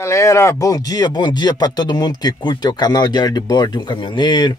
Galera, bom dia, bom dia para todo mundo que curte o canal Diário de Bordo de um Caminhoneiro.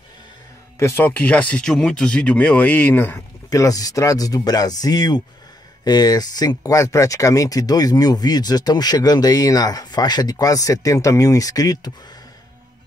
Pessoal que já assistiu muitos vídeos meus aí na, pelas estradas do Brasil. É, sem quase praticamente 2 mil vídeos. Estamos chegando aí na faixa de quase 70 mil inscritos.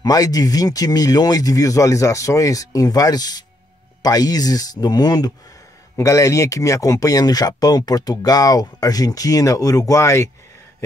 Mais de 20 milhões de visualizações em vários países do mundo. Uma galerinha que me acompanha no Japão, Portugal, Argentina, Uruguai,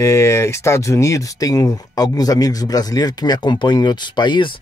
é, Estados Unidos. Tenho alguns amigos brasileiros que me acompanham em outros países.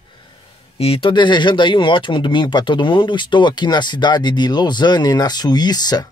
E estou desejando aí um ótimo domingo para todo mundo. Estou aqui na cidade de Lausanne, na Suíça.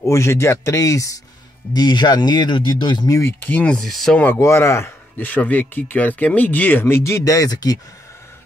Hoje é dia 3 de janeiro de 2015. São agora, deixa eu ver aqui que horas que é, meio-dia, meio-dia e 10 aqui.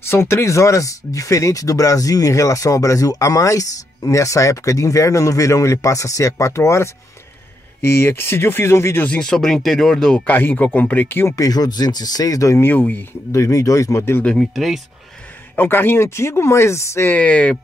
São três horas diferentes do Brasil em relação ao Brasil a mais. Nessa época de inverno, no verão ele passa a ser a 4 horas. E esse dia eu fiz um videozinho sobre o interior do carrinho que eu comprei aqui, um Peugeot 206 2000 e 2002, modelo 2003. É um carrinho antigo, mas é,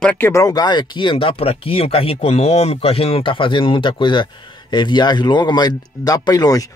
para quebrar um galho aqui, andar por aqui, é um carrinho econômico, a gente não tá fazendo muita coisa, é, viagem longa, mas dá para ir longe.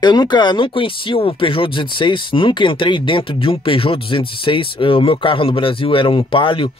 Eu nunca não conheci o Peugeot 206, nunca entrei dentro de um Peugeot 206. O meu carro no Brasil era um Palio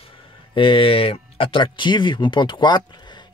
é, Attractive 1.4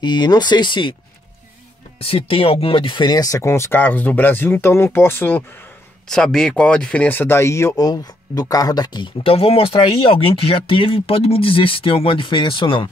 e não sei se se tem alguma diferença com os carros do Brasil, então não posso saber qual a diferença daí ou do carro daqui. Então vou mostrar aí, alguém que já teve pode me dizer se tem alguma diferença ou não.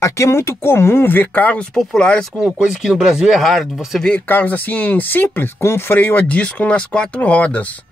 Aqui é muito comum ver carros populares com coisa que no Brasil é raro. Você vê carros assim simples, com freio a disco nas quatro rodas.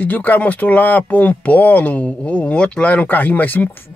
Dia o cara mostrou lá pô, um polo, ou o outro lá era um carrinho mais simples.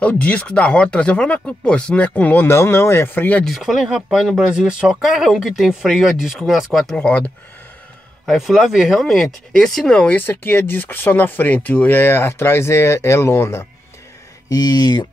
O disco da roda traseira. Eu falei, mas pô, isso não é com lona, não, não, é freio a disco. Eu falei, rapaz, no Brasil é só carrão que tem freio a disco nas quatro rodas. Aí fui lá ver, realmente. Esse não, esse aqui é disco só na frente, é, atrás é, é lona. E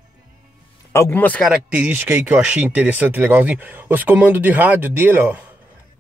algumas características aí que eu achei interessante, legalzinho. Os comandos de rádio dele, ó.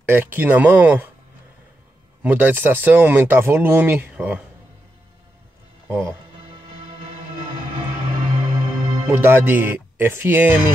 É aqui na mão, ó. Mudar de estação, aumentar volume, ó. Ó. Mudar de FM.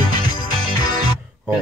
Ó.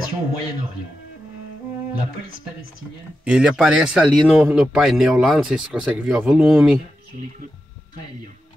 Ele aparece ali no, no painel lá, não sei se você consegue ver o volume.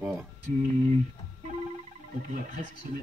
Ó.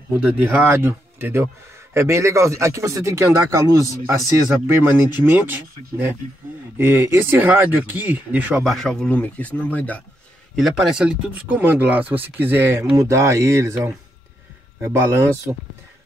Muda de rádio, entendeu? É bem legal. Aqui você tem que andar com a luz acesa permanentemente, né? E esse rádio aqui, deixa eu abaixar o volume aqui, senão vai dar. Ele aparece ali todos os comandos lá, se você quiser mudar eles, ó. É balanço.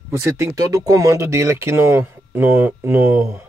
Você tem todo o comando dele aqui no, no, no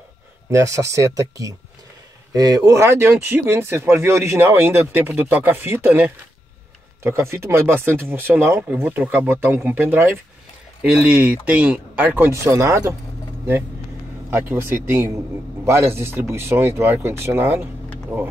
nessa seta aqui. É, o rádio é antigo ainda, vocês podem ver original ainda do tempo do toca-fita, né? Toca-fita, mas bastante funcional. Eu vou trocar, botar um com pendrive. Ele tem ar-condicionado, né? Aqui você tem várias distribuições do ar-condicionado. Ó,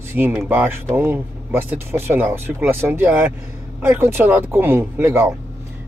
cima, embaixo, então bastante funcional. Circulação de ar, ar-condicionado comum, legal.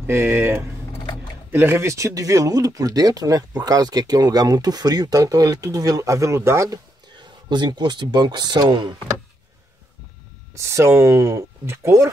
É, ele é revestido de veludo por dentro, né? Por causa que aqui é um lugar muito frio, tá? Então ele é tudo aveludado. Os encostos de banco são são de couro.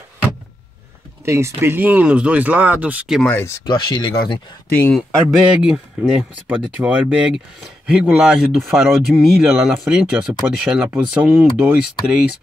Tem espelhinho nos dois lados. que mais que eu achei legalzinho? Tem airbag, né? Você pode ativar o airbag. Regulagem do farol de milha lá na frente, ó. Você pode deixar ele na posição 1, 2, 3.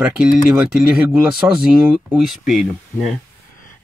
Para que ele levante, ele regula sozinho o espelho, né?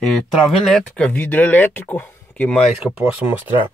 É, trava elétrica, vidro elétrico que mais que eu posso mostrar?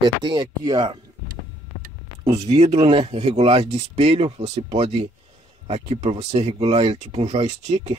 É, tem aqui a, os vidros, né? Regulagem de espelho. Você pode aqui para você regular ele tipo um joystick.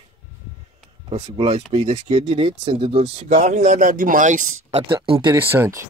Para regular o espelho da esquerda e direita, acendedor de cigarro e nada demais interessante.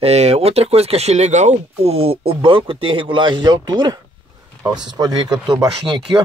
É, outra coisa que achei legal, o, o banco tem regulagem de altura. Ó, vocês podem ver que eu tô baixinho aqui, ó.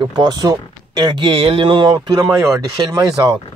Eu posso erguer ele numa altura maior, deixar ele mais alto.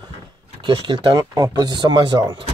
Porque acho que ele tá numa posição mais alta.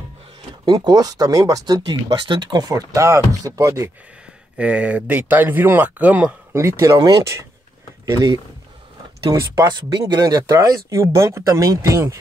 O encosto também bastante, bastante confortável. Você pode é, deitar, ele vira uma cama, literalmente. Ele tem um espaço bem grande atrás e o banco também tem.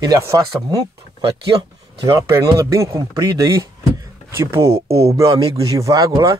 Ele afasta muito. Aqui, ó. Tiver uma pernona bem comprida aí. Tipo o meu amigo Givago lá.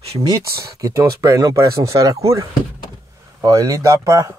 Schmitz, que tem uns pernão, parece um saracura. Ó, ele dá pra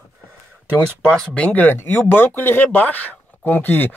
ter um espaço bem grande. E o banco ele rebaixa, como que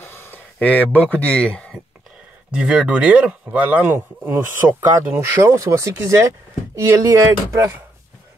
é, banco de, de verdureiro, vai lá no, no socado no chão, se você quiser, e ele ergue para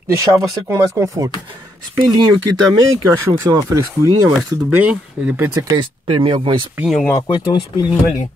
deixar você com mais conforto. Espelhinho aqui também, que eu acho que é uma frescurinha, mas tudo bem. De repente você quer espremer alguma espinha, alguma coisa, tem um espelhinho ali.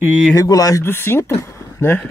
E regulagem do cinto, né?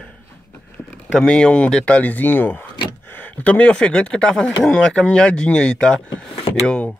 Também é um detalhezinho. Eu tô meio ofegante porque eu tava fazendo uma caminhadinha aí, tá? Eu.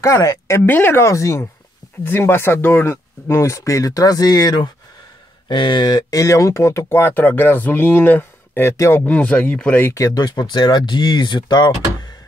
Cara, é bem legalzinho. Desembaçador no espelho traseiro. É, ele é 1.4 a gasolina. É, tem alguns aí por aí que é 2.0 a diesel e tal.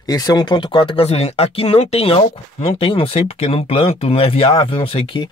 Esse é 1.4 a gasolina. Aqui não tem álcool, não tem, não sei porque não planto, não é viável, não sei o que.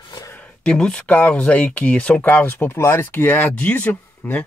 Tem muitos carros aí que são carros populares que é a diesel, né?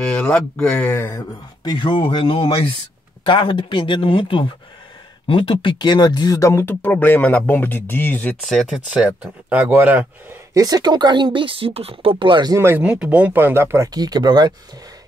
É, é, Peugeot, Renault, mas carro dependendo muito muito pequeno a diesel dá muito problema na bomba de diesel, etc, etc. Agora, esse aqui é um carrinho bem simples, popularzinho, mas muito bom para andar por aqui, quebrar galho.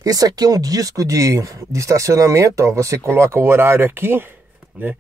Esse aqui é um disco de, de estacionamento, ó. Você coloca o horário aqui, né?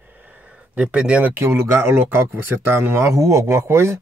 Dependendo aqui o lugar, o local que você tá numa rua, alguma coisa.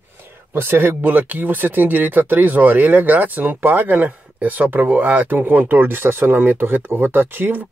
Você regula aqui e você tem direito a 3 horas. Ele é grátis, não paga, né? É só para ah, tem um controle de estacionamento rotativo.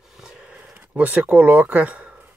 Você coloca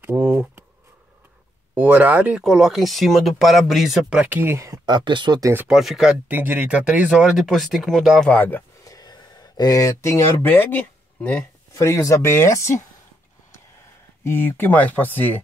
o o horário e coloca em cima do para-brisa para que a pessoa tenha. Você pode ficar, tem direito a 3 horas, depois você tem que mudar a vaga. É, tem airbag, né? Freios ABS. E o que mais pode ser?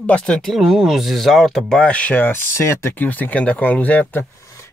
Bastante luzes, alta, baixa, seta que você tem que andar com a luzeta.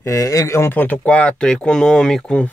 É, é 1.4, é econômico.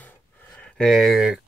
É,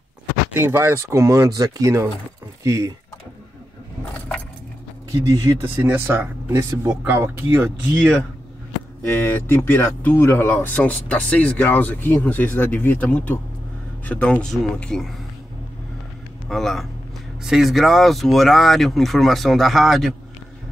tem vários comandos aqui no, que que digita-se nessa nesse bocal aqui, ó, dia, é, temperatura, lá, são tá 6 graus aqui, não sei se dá de ver, tá muito. Deixa eu dar um zoom aqui. Olha lá. 6 graus, o horário, informação da rádio.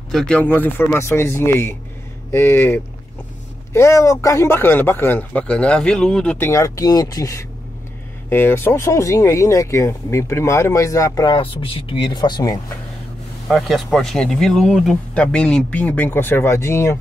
Então tem algumas informações aí. É, é um carrinho bacana, bacana, bacana. É veludo, tem ar quente. É só um somzinho aí, né? Que é bem primário, mas dá pra substituir ele facilmente. Aqui as portinhas de veludo, tá bem limpinho, bem conservadinho.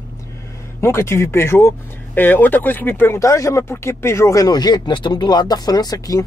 Nunca tive Peugeot. É, outra coisa que me perguntaram, já, mas por que Peugeot Renault? Gente, nós estamos do lado da França aqui.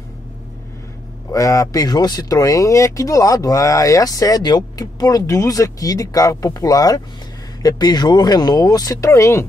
A Peugeot Citroën é aqui do lado, é a sede, é o que produz aqui de carro popular. É Peugeot, Renault, Citroën.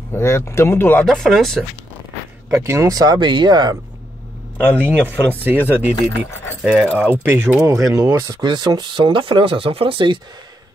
Estamos é, do lado da França. Para quem não sabe aí, a, a linha francesa de, de, de é, o Peugeot, o Renault, essas coisas são, são da França, são francês.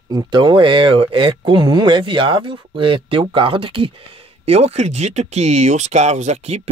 Então é, é comum, é viável é, ter o carro daqui. Eu acredito que os carros aqui,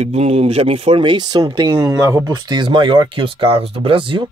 já me informei, são, tem uma robustez maior que os carros do Brasil.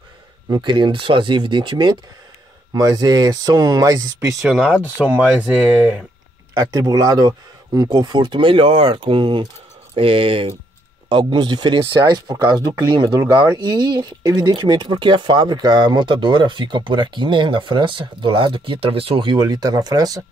Não querendo desfazer, evidentemente. Mas é, são mais inspecionados, são mais é, atribulados um conforto melhor, com é, alguns diferenciais por causa do clima, do lugar e evidentemente porque a fábrica, a montadora fica por aqui, né, na França, do lado aqui, atravessou o rio ali, tá na França.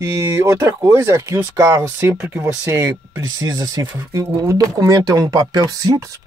E outra coisa é que os carros, sempre que você precisa, assim, o documento é um papel simples,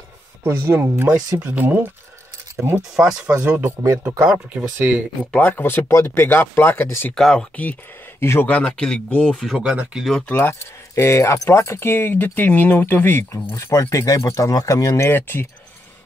coisinha mais simples do mundo. É muito fácil fazer o documento do carro, porque você emplaca, você pode pegar a placa desse carro aqui e jogar naquele Golf, jogar naquele outro lá. É a placa que determina o teu veículo. Você pode pegar e botar numa caminhonete.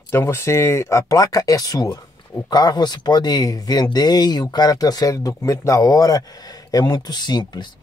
Então você, a placa é sua. O carro você pode vender e o cara transfere o documento na hora. É muito simples.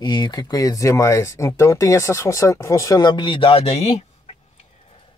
E o que, que eu ia dizer mais? Então tem essas funcionalidades aí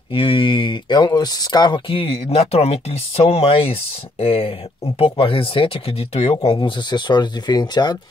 e é um, esses carros aqui, naturalmente, eles são mais, é, um pouco mais resistentes, acredito eu, com alguns acessórios diferenciados.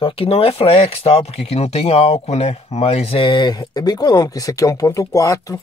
Só que não é flex, tal, porque aqui não tem álcool, né? Mas é, é bem econômico. Esse aqui é 1.4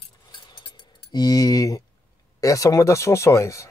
e essa é uma das funções.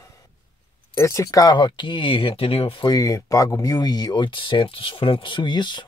Esse carro aqui, gente, ele foi pago 1.800 francos suíços.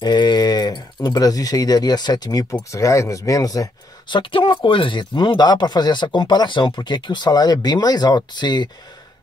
É, no Brasil isso aí daria 7 mil e poucos reais, mais ou menos, né? Só que tem uma coisa, gente, não dá para fazer essa comparação, porque aqui o salário é bem mais alto. Você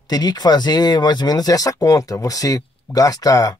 teria que fazer mais ou menos essa conta. Você gasta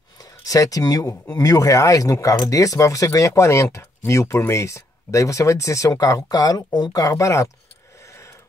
7 mil, mil reais num carro desse, mas você ganha 40 mil por mês. Daí você vai dizer se é um carro caro ou um carro barato.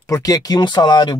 Porque aqui um salário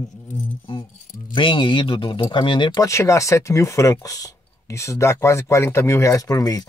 bem aí do, do, do caminhoneiro pode chegar a 7 mil francos. Isso dá quase 40 mil reais por mês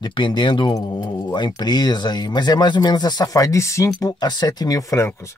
dependendo a empresa, mas é mais ou menos essa faixa de 5 a 7 mil francos.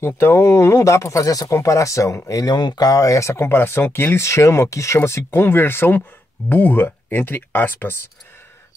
Então não dá para fazer essa comparação. Ele é um carro, essa comparação que eles chamam aqui chama-se conversão burra, entre aspas.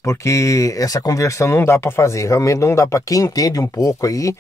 Porque essa conversão não dá para fazer. Realmente não dá para quem entende um pouco aí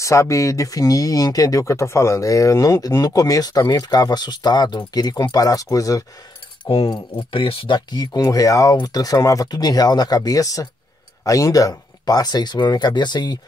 sabe definir e entender o que eu tô falando. É, não, no começo também ficava assustado, queria comparar as coisas com o preço daqui com o real, transformava tudo em real na cabeça. Ainda passa isso na minha cabeça e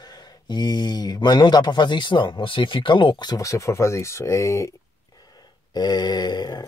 e, mas não dá para fazer isso não. Você fica louco se você for fazer isso. É, é,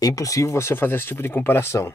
é impossível você fazer esse tipo de comparação.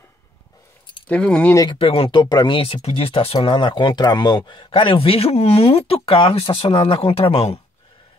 Teve um menino aí que perguntou para mim se podia estacionar na contramão. Cara, eu vejo muito carro estacionado na contramão.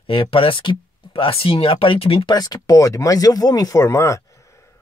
É, parece que, assim, aparentemente parece que pode, mas eu vou me informar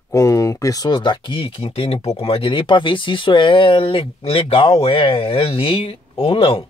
com pessoas daqui que entendem um pouco mais de lei para ver se isso é legal, é, é lei ou não.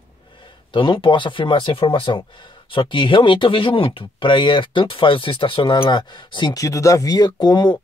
Então não posso afirmar essa informação. Só que realmente eu vejo muito. Para ir tanto faz você estacionar na sentido da via como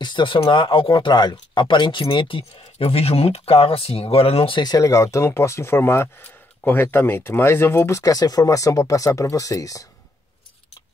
estacionar ao contrário. Aparentemente eu vejo muito carro assim. Agora não sei se é legal, então não posso informar corretamente, mas eu vou buscar essa informação para passar para vocês.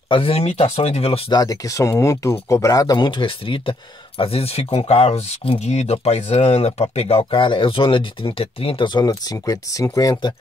As limitações de velocidade aqui são muito cobradas, muito restritas. Às vezes ficam carros escondidos, a paisana, para pegar o cara. É zona de 30 é 30, zona de 50 é 50.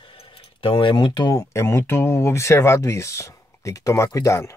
Então é muito, é muito observado isso. Tem que tomar cuidado.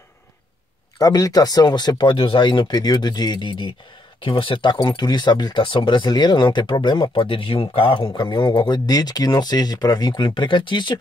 Habilitação você pode usar aí no período de, de, de que você está como turista habilitação brasileira, não tem problema. Pode dirigir um carro, um caminhão, alguma coisa, desde que não seja para vínculo empregatício.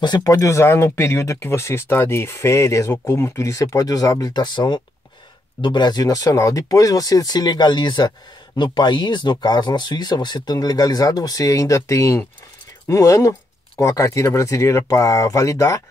Você pode usar no período que você está de férias ou como turista, você pode usar a habilitação do Brasil Nacional. Depois você se legaliza no país, no caso na Suíça, você estando legalizado, você ainda tem um ano com a carteira brasileira para validar.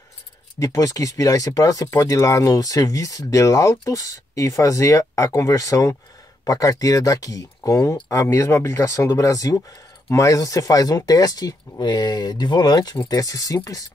Depois que expirar esse prazo, você pode ir lá no serviço de autos e fazer a conversão para carteira daqui, com a mesma habilitação do Brasil, mas você faz um teste é, de volante, um teste simples,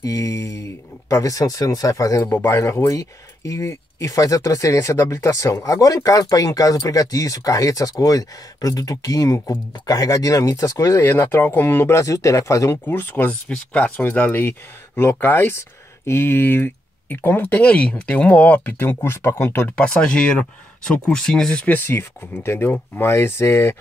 e para ver se você não sai fazendo bobagem na rua aí, e e faz a transferência da habilitação. Agora em caso, para ir em casa pregatício, carreta, essas coisas, produto químico, carregar dinamite, essas coisas, é natural como no Brasil, terá que fazer um curso com as especificações da lei locais e, e como tem aí, tem um MOP, tem um curso para condutor de passageiro, são cursinhos específicos, entendeu? Mas é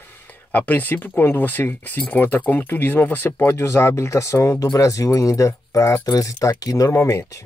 a princípio, quando você se encontra como turismo, você pode usar a habilitação do Brasil ainda para transitar aqui normalmente.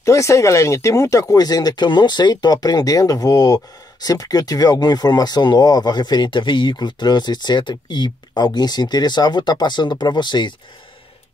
Então é isso aí, galerinha. Tem muita coisa ainda que eu não sei, estou aprendendo. Vou sempre que eu tiver alguma informação nova referente a veículo, trânsito, etc. E alguém se interessar, vou estar tá passando para vocês.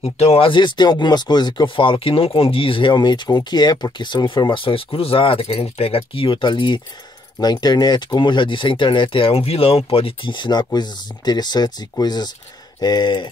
Então, às vezes tem algumas coisas que eu falo que não condiz realmente com o que é, porque são informações cruzadas que a gente pega aqui, outra ali na internet. Como eu já disse, a internet é um vilão, pode te ensinar coisas interessantes e coisas é,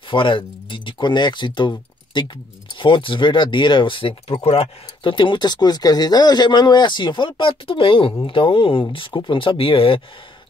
fora de, de conexo. Então, tem que, fontes verdadeiras, você tem que procurar. Então tem muitas coisas que às vezes, ah, já, mas não é assim. Eu falo, pá, tudo bem. Então, desculpa, eu não sabia. É.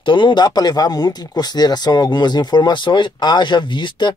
Então não dá para levar muito em consideração algumas informações, haja vista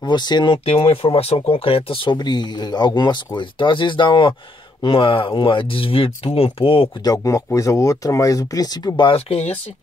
você não ter uma informação concreta sobre algumas coisas. Então às vezes dá uma, uma, uma desvirtua um pouco de alguma coisa ou outra, mas o princípio básico é esse.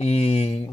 E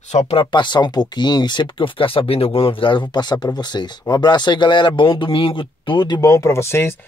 só para passar um pouquinho e sempre que eu ficar sabendo de alguma novidade eu vou passar para vocês. Um abraço aí, galera. Bom domingo, tudo de bom para vocês.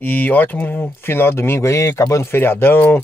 E ótimo final de domingo aí, acabando o feriadão.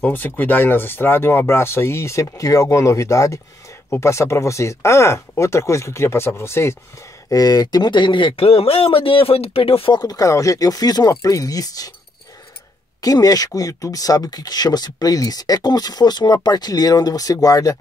Vamos se cuidar aí nas estradas. Um abraço aí. Sempre que tiver alguma novidade, vou passar para vocês. Ah, outra coisa que eu queria passar para vocês. É, tem muita gente que reclama, ah, mas foi de perder o foco do canal. Gente, eu fiz uma playlist. Quem mexe com o YouTube sabe o que, que chama-se playlist. É como se fosse uma partilheira onde você guarda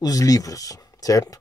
os livros, certo?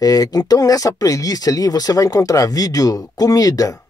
É, então nessa playlist ali você vai encontrar vídeo comida.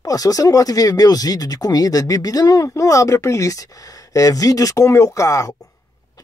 Pô, se você não gosta de ver meus vídeos de comida, de bebida, não, não abre a playlist. É, vídeos com o meu carro.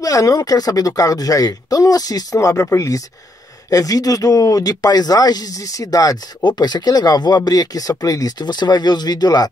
Ah, não, quero saber do carro do Jair. Então não assiste, não abre a playlist. É vídeos do, de paisagens e cidades. Opa, isso aqui é legal. Vou abrir aqui essa playlist e você vai ver os vídeos lá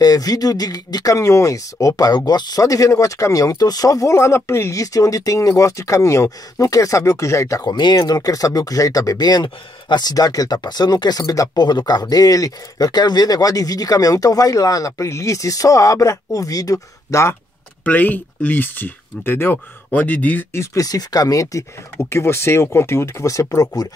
é, vídeo de, de caminhões. Opa, eu gosto só de ver negócio de caminhão. Então só vou lá na playlist onde tem negócio de caminhão. Não quero saber o que o Jair tá comendo, não quero saber o que o Jair tá bebendo, a cidade que ele tá passando, não quero saber da porra do carro dele. Eu quero ver negócio de vídeo de caminhão. Então vai lá na playlist e só abra o vídeo da playlist, entendeu? Onde diz especificamente o que você, o conteúdo que você procura.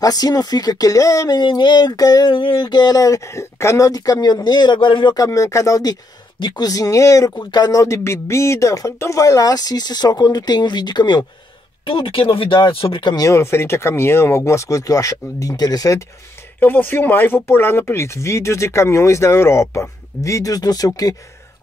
Assim não fica aquele canal de caminhoneiro, agora virou canal de, de cozinheiro, canal de bebida. Então vai lá, assiste só quando tem um vídeo de caminhão. Tudo que é novidade sobre caminhão, referente a caminhão, algumas coisas que eu acho de interessante, eu vou filmar e vou pôr lá na playlist. Vídeos de caminhões na Europa. Vídeos não sei o que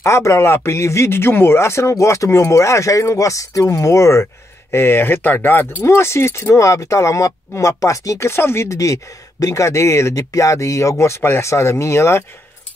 Abra lá, vídeo de humor. Ah, você não gosta do meu humor? Ah, Jair não gosta de humor é, retardado. Não assiste, não abre. Tá lá uma, uma pastinha que é só vídeo de brincadeira, de piada e algumas palhaçadas minhas lá.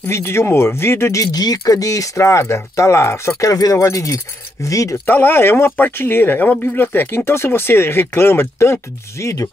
Vídeo de humor, vídeo de dica de estrada, tá lá. Só quero ver negócio de dica. Vídeo, tá lá, é uma partilheira, é uma biblioteca. Então, se você reclama tanto dos vídeos,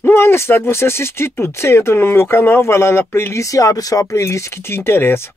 não há necessidade de você assistir tudo. Você entra no meu canal, vai lá na playlist e abre só a playlist que te interessa.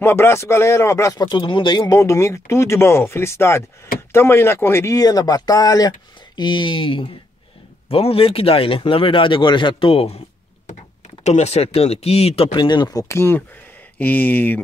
Um abraço, galera. Um abraço para todo mundo aí. Um bom domingo. Tudo de bom. Felicidade. Tamo aí na correria, na batalha. E vamos ver o que dá aí, né? Na verdade, agora já tô, tô me acertando aqui. Tô aprendendo um pouquinho. E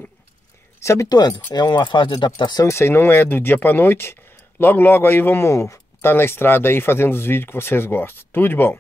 se habituando. É uma fase de adaptação. Isso aí não é do dia pra noite. Logo, logo aí vamos estar tá na estrada aí fazendo os vídeos que vocês gostam. Tudo de bom.